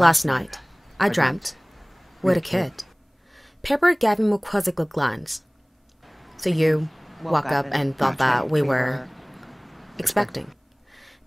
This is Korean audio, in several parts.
Last night, I dreamt, with a kid. Pepper gave him a quizzical glance. So you woke up and thought that we were expecting.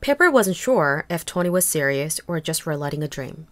Pepper wasn't sure if Tony was serious or just relating a dream.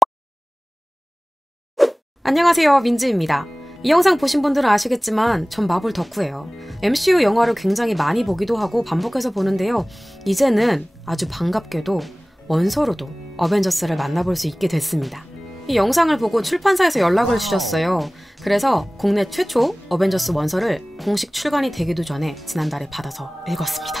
안녕하세요 민지입니다. 이 영상 보신 분들은 아시겠지만 전 마블 덕후예요. MCU 영화를 굉장히 많이 보기도 하고 반복해서 보는데요. 이제는 아주 반갑게도 원서로도 어벤져스를 만나볼 수 있게 됐습니다. 이 영상을 보고 출판사에서 연락을 주셨어요. 그래서 국내 최초 어벤져스 원서를 공식 출간이 되기도 전에 지난달에 받아서 읽었습니다.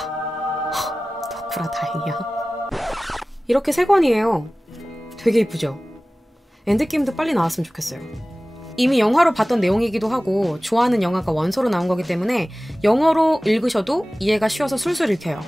허, 덕후라 다행이야. 이렇게 세 권이에요. 되게 이쁘죠? 엔드게임도 빨리 나왔으면 좋겠어요. 이미 영화로 봤던 내용이기도 하고 좋아하는 영화가 원서로 나온 거기 때문에 영어로 읽으셔도 이해가 쉬워서 술술 읽혀요.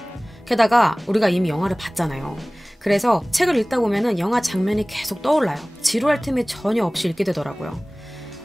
게다가 우리가 이미 영화를 봤잖아요. 그래서 책을 읽다 보면은 영화 장면이 계속 떠올라요. 지루할 틈이 전혀 없이 읽게 되더라고요.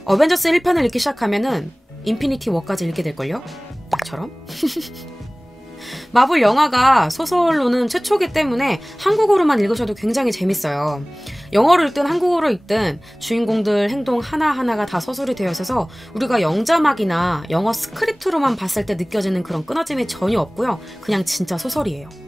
어벤져스 1편을 읽기 시작하면은 인피니티 워까지 읽게 될걸요? 나처럼? 마블 영화가 소설로는 최초기 때문에 한국어로만 읽으셔도 굉장히 재밌어요. 영어로 읽든 한국어로 읽든 주인공들 행동 하나하나가 다 서술이 되어 있어서 우리가 영자막이나 영어 스크립트로만 봤을 때 느껴지는 그런 끊어짐이 전혀 없고요. 그냥 진짜 소설이에요.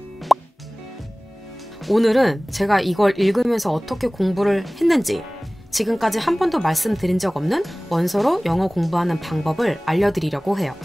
오늘은 제가 이걸 읽으면서 어떻게 공부를 했는지 지금까지 한 번도 말씀드린 적 없는 원서로 영어 공부하는 방법을 알려드리려고 해요.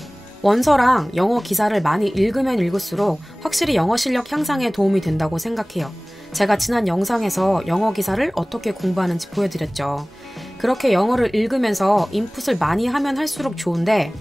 원서랑 영어 기사를 많이 읽으면 읽을수록 확실히 영어 실력 향상에 도움이 된다고 생각해요. 제가 지난 영상에서 영어 기사를 어떻게 공부하는지 보여드렸죠. 그렇게 영어를 읽으면서 인풋을 많이 하면 할수록 좋은데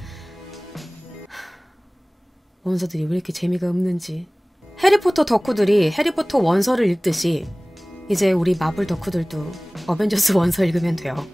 원서들이 왜 이렇게 재미가 없는지 해리포터 덕후들이 해리포터 원서를 읽듯이 이제 우리 마블 덕후들도 어벤져스 원서 읽으면 돼요.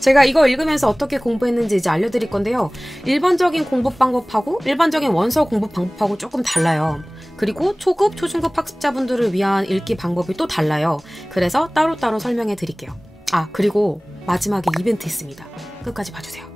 제가 이거 읽으면서 어떻게 공부했는지 이제 알려드릴 건데요. 일반적인 공부 방법하고 일반적인 원서 공부 방법하고 조금 달라요. 그리고 초급, 초중급 학습자분들을 위한 읽기 방법이 또 달라요. 그래서 따로따로 설명해 드릴게요. 아, 그리고 마지막에 이벤트 있습니다. 끝까지 봐주세요.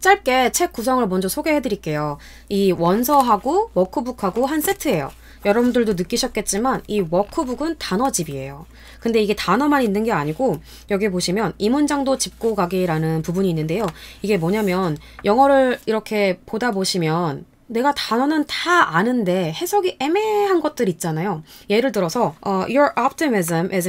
짧게 책 구성을 먼저 소개해 드릴게요. 이 원서하고 워크북하고 한 세트예요. 여러분들도 느끼셨겠지만 이 워크북은 단어집이에요. 근데 이게 단어만 있는 게 아니고 여기 보시면 이 문장도 짚고 가기라는 부분이 있는데요. 이게 뭐냐면 영어를 이렇게 보다 보시면 내가 단어는 다 아는데 해석이 애매한 것들 있잖아요. 예를 들어서 어, Your optimism is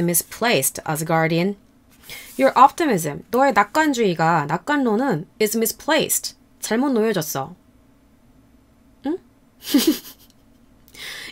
misplaced as a guardian. Your optimism, 너의 낙관주의가, 낙관론은 is misplaced. 잘못 놓여졌어. 응?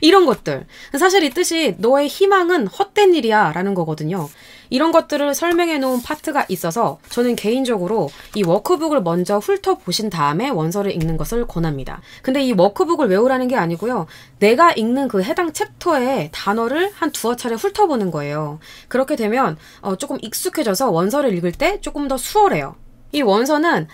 이런 것들. 사실 이 뜻이 너의 희망은 헛된 일이야 라는 거거든요. 이런 것들을 설명해 놓은 파트가 있어서 저는 개인적으로 이 워크북을 먼저 훑어보신 다음에 원서를 읽는 것을 권합니다. 근데 이 워크북을 외우라는 게 아니고요. 내가 읽는 그 해당 챕터의 단어를 한 두어 차례 훑어보는 거예요. 그렇게 되면 어, 조금 익숙해져서 원서를 읽을 때 조금 더 수월해요. 이 원서는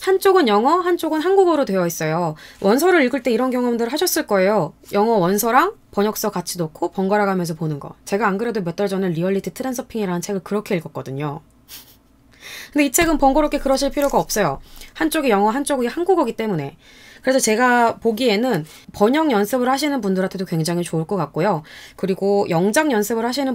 한쪽은 영어, 한쪽은 한국어로 되어 있어요. 원서를 읽을 때 이런 경험들을 하셨을 거예요. 영어 원서랑 번역서 같이 놓고 번갈아 가면서 보는 거. 제가 안 그래도 몇 달 전에 리얼리티 트랜서핑이라는 책을 그렇게 읽었거든요. 근데 이 책은 번거롭게 그러실 필요가 없어요. 한쪽이 영어, 한쪽이 한국어기 때문에. 그래서 제가 보기에는 번역 연습을 하시는 분들한테도 굉장히 좋을 것 같고요. 그리고 영작 연습을 하시는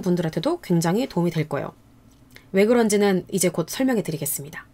분들한테도 굉장히 도움이 될 거예요. 왜 그런지는 이제 곧 설명해 드리겠습니다.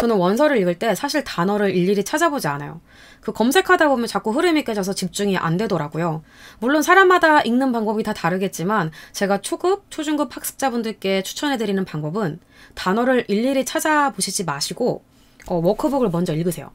저는 원서를 읽을 때 사실 단어를 일일이 찾아보지 않아요. 그 검색하다 보면 자꾸 흐름이 깨져서 집중이 안 되더라고요. 물론 사람마다 읽는 방법이 다 다르겠지만 제가 초급, 초중급 학습자분들께 추천해드리는 방법은 단어를 일일이 찾아보시지 마시고 어, 워크북을 먼저 읽으세요.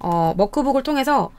어, 워크북을 통해서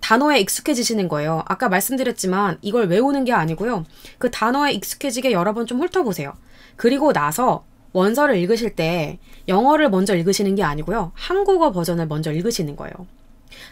단어에 익숙해지시는 거예요. 아까 말씀드렸지만 이걸 외우는 게 아니고요. 그 단어에 익숙해지게 여러 번 좀 훑어보세요. 그리고 나서 원서를 읽으실 때 영어를 먼저 읽으시는 게 아니고요. 한국어 버전을 먼저 읽으시는 거예요.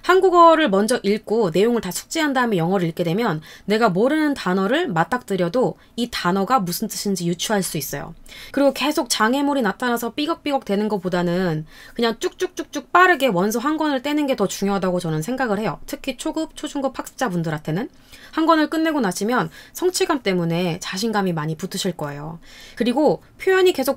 한국어를 먼저 읽고 내용을 다 숙지한 다음에 영어를 읽게 되면 내가 모르는 단어를 맞닥뜨려도 이 단어가 무슨 뜻인지 유추할 수 있어요. 그리고 계속 장애물이 나타나서 삐걱삐걱 되는 것보다는 그냥 쭉쭉쭉쭉 빠르게 원서 한 권을 떼는 게 더 중요하다고 저는 생각을 해요. 특히 초급, 초중급 학습자분들한테는 한 권을 끝내고 나시면 성취감 때문에 자신감이 많이 붙으실 거예요. 그리고 표현이 계속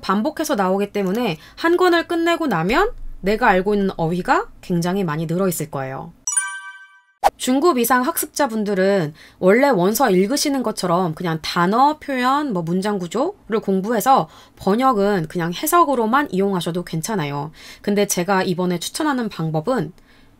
반복해서 나오기 때문에 한 권을 끝내고 나면 내가 알고 있는 어휘가 굉장히 많이 늘어 있을 거예요. 중급 이상 학습자분들은 원래 원서 읽으시는 것처럼 그냥 단어, 표현, 뭐 문장 구조를 공부해서 번역은 그냥 해석으로만 이용하셔도 괜찮아요. 근데 제가 이번에 추천하는 방법은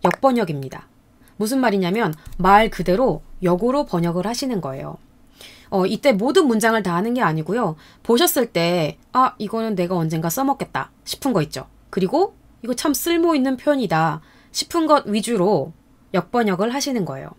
역번역입니다. 무슨 말이냐면 말 그대로 역으로 번역을 하시는 거예요. 어, 이때 모든 문장을 다 하는 게 아니고요. 보셨을 때, 아, 이거는 내가 언젠가 써먹겠다 싶은 거 있죠. 그리고 이거 참 쓸모 있는 표현이다 싶은 것 위주로 역번역을 하시는 거예요.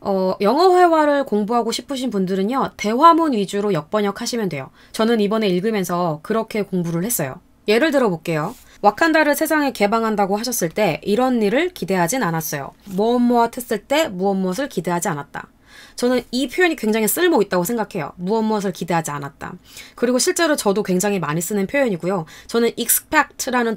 어, 영어 회화를 공부하고 싶으신 분들은요, 대화문 위주로 역번역 하시면 돼요. 저는 이번에 읽으면서 그렇게 공부를 했어요. 예를 들어 볼게요. 와칸다를 세상에 개방한다고 하셨을 때 이런 일을 기대하진 않았어요. 무엇 무엇 했을 때 무엇 무엇을 기대하지 않았다. 저는 이 표현이 굉장히 쓸모 있다고 생각해요. 무엇 무엇을 기대하지 않았다. 그리고 실제로 저도 굉장히 많이 쓰는 표현이고요. 저는 expect라는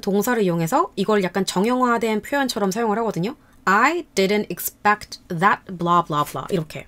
동사를 이용해서 이걸 약간 정형화된 표현처럼 사용을 하거든요. I didn't expect that blah blah blah 이렇게.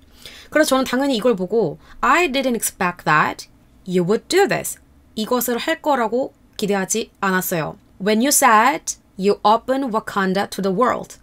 그래서 저는 당연히 이걸 보고 I didn't expect that you would do this. 이것을 할 거라고 기대하지 않았어요. When you said you open Wakanda to the world.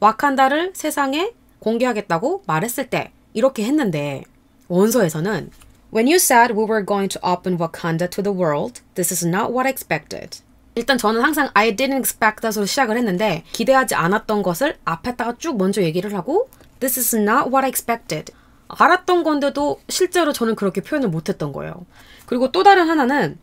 와칸다를 세상에 공개하겠다고 말했을 때 이렇게 했는데 원서에서는 When you said we were going to open Wakanda to the world, this is not what I expected. 일단 저는 항상 I didn't expect that으로 시작을 했는데 기대하지 않았던 것을 앞에다가 쭉 먼저 얘기를 하고 This is not what I expected. 알았던 건데도 실제로 저는 그렇게 표현을 못했던 거예요. 그리고 또 다른 하나는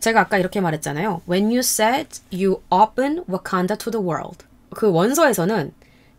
제가 아까 이렇게 말했잖아요. When you said you open Wakanda to the world. 그 원서에서는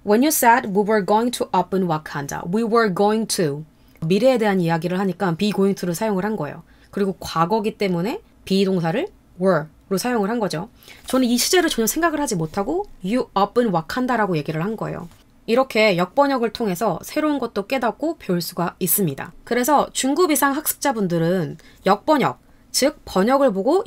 When you said we were going to open Wakanda, we were going to 미래에 대한 이야기를 하니까 be going to를 사용을 한 거예요. 그리고 과거기 때문에 비동사를 were로 사용을 한 거죠. 저는 이 시제를 전혀 생각을 하지 못하고 you open Wakanda라고 얘기를 한 거예요. 이렇게 역번역을 통해서 새로운 것도 깨닫고 배울 수가 있습니다. 그래서 중급 이상 학습자분들은 역번역, 즉 번역을 보고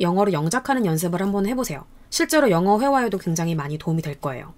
영어로 영작하는 연습을 한번 해보세요. 실제로 영어 회화에도 굉장히 많이 도움이 될 거예요.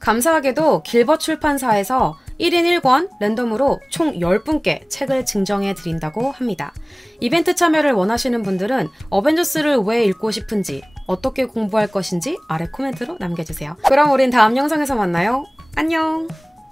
감사하게도 길벗 출판사에서 1인 1권 랜덤으로 총 10분께 책을 증정해 드린다고 합니다. 이벤트 참여를 원하시는 분들은 어벤져스를 왜 읽고 싶은지, 어떻게 공부할 것인지 아래 코멘트로 남겨주세요. 그럼 우린 다음 영상에서 만나요. 안녕!